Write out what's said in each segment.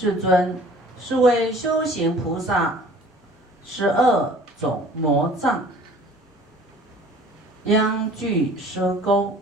世尊，是为修行菩萨十二种魔障，殃具奢钩，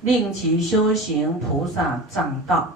令其修行菩萨障道。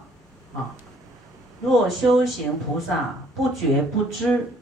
啊，若修行菩萨不觉不知，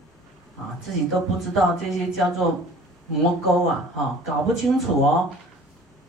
啊，自己都不知道这些叫做魔钩啊，哈，搞不清楚哦，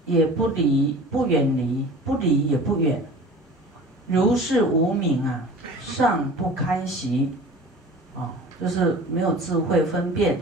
也不离不远离，不离也不远。如是无明啊，尚不堪习，啊，就是没有智慧分辨，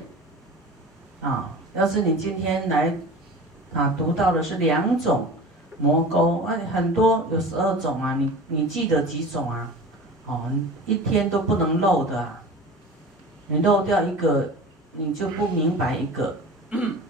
啊，要是你今天来，啊，读到的是两种魔钩，哎，很多有十二种啊，你你记得几种啊？哦，一天都不能漏的，啊你漏掉一个，你就不明白一个，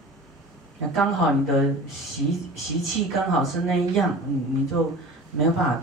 那刚好你的习习气刚好是那样，你你就没办法。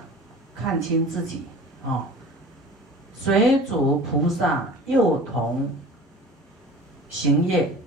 看清自己哦，水主菩萨幼童行业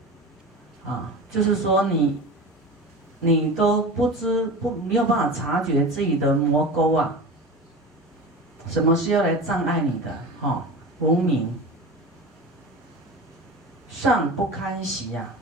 啊，就是说你你都不知不没有办法察觉自己的魔沟啊，什么是要来障碍你的哦？无名尚不堪习呀，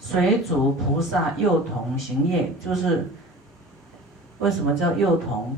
水主菩萨幼童行业，就是为什么叫幼童？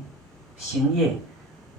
行业，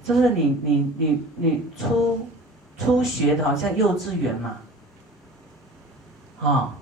就是你你你你初初学的，好像幼稚园嘛，啊，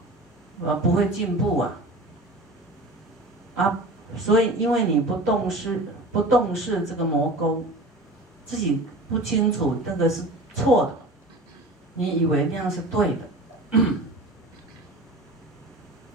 呃不会进步啊，啊，所以因为你不重视不重视这个魔沟，自己不清楚那个是错的，你以为那样是对的，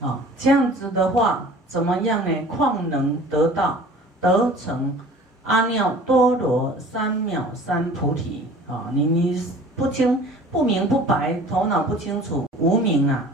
啊，这样子的话怎么样呢？况能得到得成？阿耨多罗三藐三菩提啊！你你不清不明不白，头脑不清楚，无明啊，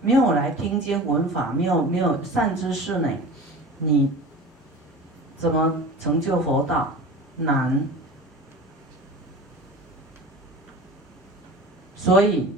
没有来听经闻法，没有没有善知识呢，你怎么成就佛道？难。所以，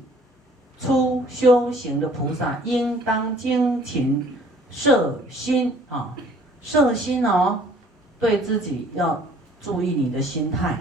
初修行的菩萨应当精勤摄心啊，摄心哦。对自己要注意你的心态，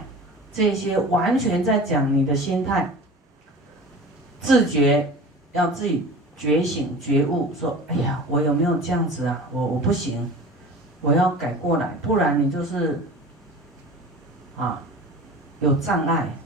这些完全在讲你的心态。自觉要自己觉醒觉悟，说：“哎呀，我有没有这样子啊？我我不行，我要改过来，不然你就是啊有障碍，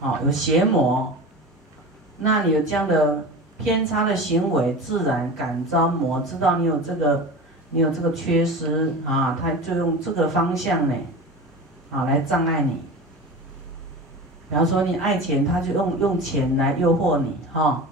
啊有邪魔，那你有这样的偏差的行为，自然感召魔，知道你有这个。”你有这个缺失啊，他就用这个方向呢，啊来障碍你。比方说你爱钱，他就用用钱来诱惑你哈。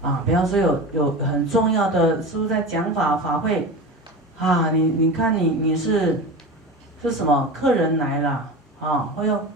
啊，比方说有有很重要的，是不是在讲法法会？啊，你你看你你是是什么客人来了啊？或要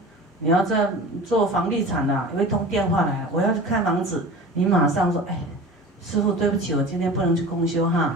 你要在做房地产的，有一通电话来，我要去看房子，你马上说哎。师傅，对不起，我今天不能去公修哈，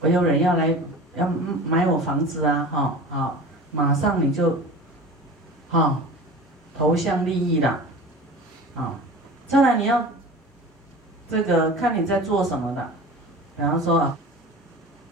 我有人要来要买我房子啊，哈，好，马上你就，哈，投向利益了，啊，再来你要，这个看你在做什么的，比方说，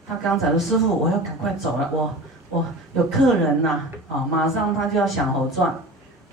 他刚才说师傅，我要赶快走了，我我有客人呐，啊，马上他就要想好赚，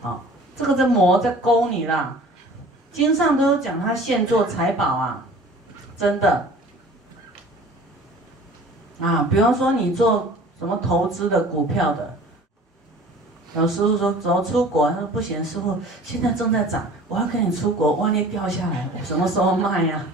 啊，这个在魔在勾你啦，经上都有讲他现做财宝啊。真的啊，比方说你做什么投资的股票的，老师傅说走出国，他说不行，师傅现在正在涨，我要跟你出国，万一掉下来，我什么时候卖呀？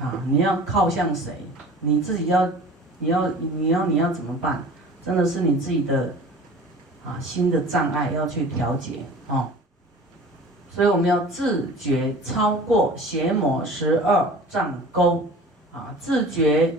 啊，你要靠向谁？你自己要，你要，你要，你要怎么办？真的是你自己的啊，新的障碍要去调节哦。所以我们要自觉超过邪魔十二障沟，啊，自觉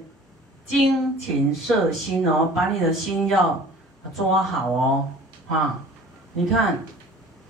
精勤摄心哦，把你的心要抓好哦，啊，你看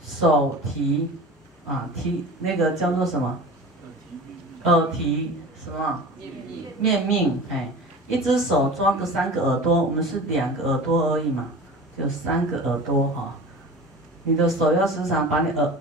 手提啊提那个叫做什么？耳提什么？面命哎，一只手抓个三个耳朵，我们是两个耳朵而已嘛，就三个耳朵哈，你的手要时常把你耳。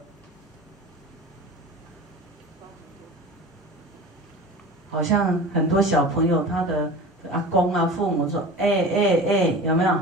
好像很多小朋友他的阿公啊，父母说，哎哎哎，有没有？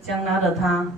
将拉着他，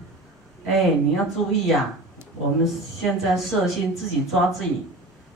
哎，你要注意呀！我们现在摄心，自己抓自己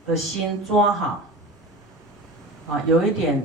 的心抓好。啊，有一点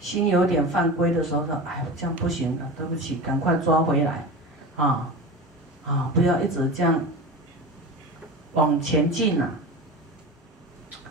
心有点犯规的时候，说，哎，这样不行的，对不起，赶快抓回来，啊，啊，不要一直这样往前进呐，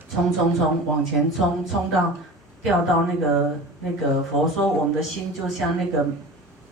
冲冲冲，往前冲，冲到掉到那个那个佛说，我们的心就像那个。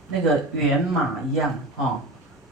那个圆马一样哦，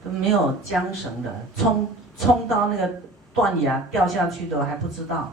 都没有缰绳的，冲冲到那个断崖掉下去的还不知道。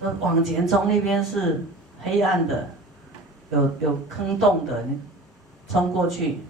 说往前冲那边是黑暗的，有有坑洞的，冲过去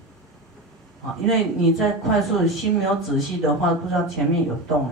啊！因为你在快速心没有仔细的话，不知道前面有洞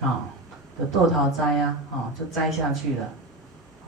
哎，啊，的堕桃摘呀，啊，就摘下去了。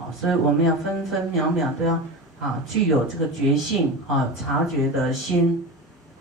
啊，所以我们要分分秒秒都要。啊，具有这个觉性啊，察觉的心，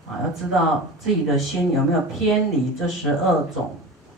啊，要知道自己的心有没有偏离这十二种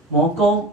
魔功。